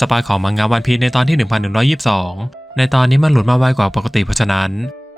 สปอยของมังงะวันพีในตอนที่ 1122 ในตอนนี้มันหลุดมาไวกว่าปกติเพราะฉะนั้น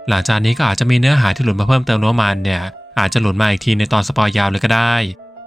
หลังจากนี้ก็อาจจะมีเนื้อหาที่หลุดมาเพิ่มเติมโน้มันเนี่ยอาจจะหลุดมาอีกทีในตอนสปอยยาวเลยก็ได้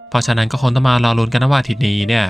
เพราะฉะนั้นก็คงต้องมารอลุ้นกันนะว่าอาทิตย์นี้เนี่ย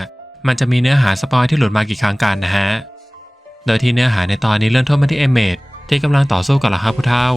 มันจะมีเนื้อหาสปอยที่หลุดมากี่ครั้งกันนะฮะ โดยที่เนื้อหาในตอนนี้เริ่มต้นมาที่เอเมดที่กำลังต่อสู้กับเหล่าห้าผู้เท่า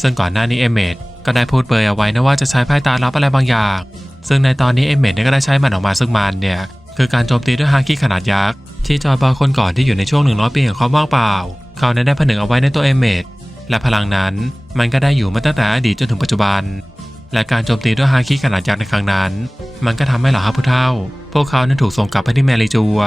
ซึ่งก่อนหน้านี้เอเมดก็ได้พูดเปรยเอาไว้นะว่าจะใช้ไพ่ตาลับอะไรบางอย่าง ซึ่งในตอนนี้เอเมดก็ได้ใช้มันออกมาซึ่งมันเนี่ย คือการโจมตีด้วยฮาคิขนาดยักษ์ที่จอยบอยคนก่อนที่อยู่ในช่วงหนึ่งร้อยปีแห่งความว่างเปล่า เขาได้ผนึกเอาไว้ในตัวเอเมดและพลังนั้นมันก็ได้อยู่มาตั้งแต่อดีตจนถึงปัจจุบัน และการโจมตีด้วยฮาคิขนาดยักษ์ในครั้งนั้น มันก็ทำให้เหล่าฮับผู้เท่า พวกเขานั้นถูกส่งกลับไปที่แมริจัว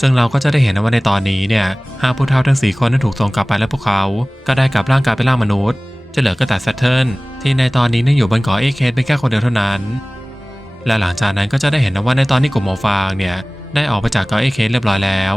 ซึ่งเราก็จะได้เห็นว่าในตอนนี้เนี่ยห้าผู้เท่าทั้งสี่คนนั้นถูกส่งกลับไปและพวกเขาก็ได้กลับร่างกายเป็นร่างมนุษย์ จะเหลือก็แต่แซตเทิลที่ในตอนนี้นั้นอยู่บนเกาะเอเคสเป็นแค่คนเดียวเท่านั้น และหลังจากนั้นก็จะได้เห็นนะว่าในตอนนี้กลุ่มหมอฟางเนี่ยได้ออกไปจากเกาะเอเคสเรียบร้อยแล้ว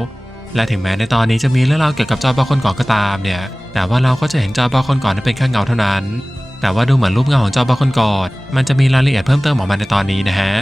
และถึงแม้ในตอนนี้จะมีเรื่องราวเกี่ยวกับจอบอคนก่อนก็ตามเนี่ย แต่ว่าเราก็จะเห็นจอบอคนก่อนนั้นเป็นแค่เงาเท่านั้น แต่ว่าดูเหมือนรูปเงาของจอบอคนก่อนมันจะมีรายละเอียดเพิ่มเติมออกมาในตอนนี้นะฮะ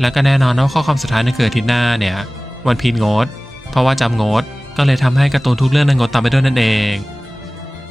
และก็แน่นอนว่าข้อความสุดท้ายนั่นคืออาทิตย์หน้าเนี่ยวันพีนงด เพราะว่าจำงด ก็เลยทำให้การ์ตูนทุกเรื่องนั้นงดตามไปด้วยนั่นเอง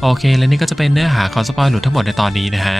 โอเค และนี่ก็จะเป็นเนื้อหาของสปอยล์หลุดทั้งหมดในตอนนี้นะฮะ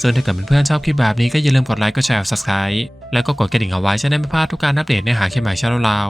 ส่วนถ้าเกิดเพื่อนๆชอบคลิปแบบนี้ก็อย่าลืมกดไลค์กดแชร์ subscribe แล้วก็กดกระดิ่งเอาไว้จะได้ไม่พลาดทุกการอัปเดตเนื้อหาคลิปใหม่ช่องเรา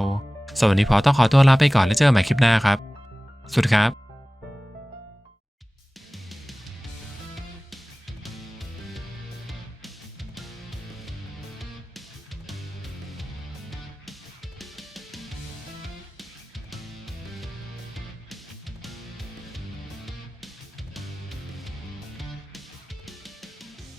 สวันนี้พอต้องขอตัวลาไปก่อนแล้วเจอกันใหม่คลิปหน้าครับสวัสดีครับ